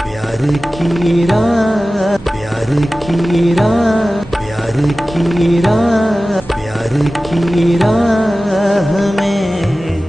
प्यार की राह प्यार की राह प्यार की राह प्यार की राह हमें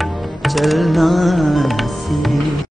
चलना